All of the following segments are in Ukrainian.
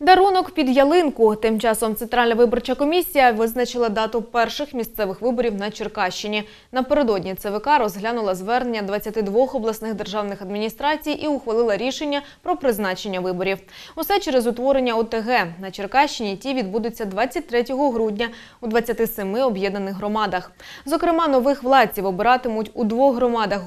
Дарунок під ялинку. Тим часом Центральна виборча комісія визначила дату перших місцевих виборів на Черкащині. Напередодні ЦВК розглянула звернення 22 обласних державних адміністрацій і ухвалила рішення про призначення виборів. Усе через утворення ОТГ. На Черкащині ті відбудуться 23 грудня у 27 об'єднаних громадах. Зокрема, нових владців обиратимуть у двох громадах –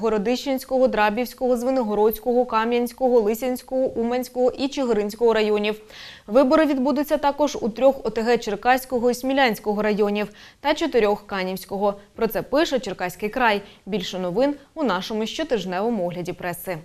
Городищенського, Драбівського, Звенигородського, Кам'янського, Лисянського, Уманського і Чигиринського районів. Вибори відбудуться також у трьох ОТГ Черкаського і Смілянського районів та чотирьох Канівського. Про це пише Черкаський край. Більше новин у нашому щотижневому огляді преси.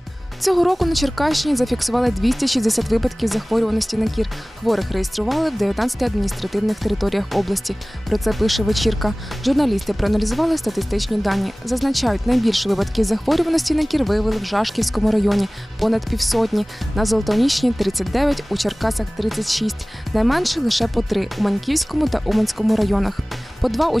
Цього року на Черкащині зафіксували 260 випадків захворюваності на кір. Хворих реєстрували в 19 адміністративних територіях області. Про це пише вечірка. Журналісти проаналізували статистичні дані. Зазначають, найбільше випадків захворюваності на кір виявили в Жашківському районі понад півсотні, на Золотоніщині 39, у Черкасах 36, найменше лише по три у Маньківському та Уманському районах, по два у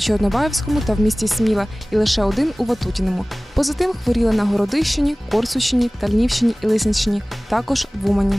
Чорнобаївському та в місті Сміла і лише один у Ватутіному. Позитив хворіли на Городищині, Корсущині, Тальнівщині і Лисянщині, також в Умані.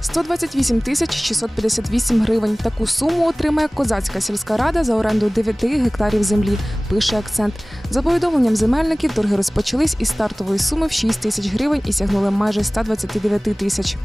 128 тисяч 658 гривень. Таку суму отримає Козацька сільська рада за оренду 9 гектарів землі, пише акцент. За повідомленням земельників, торги розпочались із стартової суми в 6 тисяч гривень і сягнули майже 129 тисяч.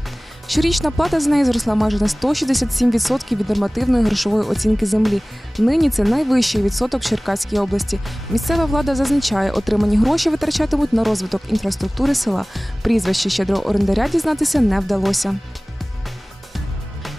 Щорічна плата за неї зросла майже на 167% від нормативної грошової оцінки землі. Нині це найвищий відсоток в Черкаській області. Місцева влада зазначає, отримані гроші витрачатимуть на розвиток інфраструктури села. Прізвище щедрого орендаря дізнатися не вдалося.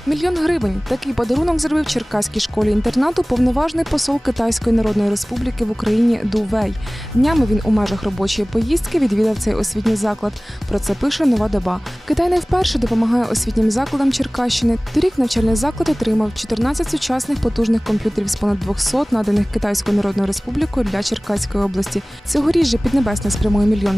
Мільйон гривень. Такий подарунок зробив черкаській школі інтернату повноважний посол Китайської Народної Республіки в Україні Ду Вей. Днями він у межах робочої поїздки відвідав цей освітній заклад. Про це пише нова доба. Китай не вперше допомагає освітнім закладам Черкащини. Торік навчальний заклад отримав 14 сучасних потужних комп'ютерів з понад 200 наданих Китайською Народною Республікою для Черкаської області. Цьогоріч же Піднебесна спрямує мільйон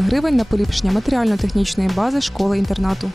гривень на поліпшення матеріально-технічної бази школи інтернату.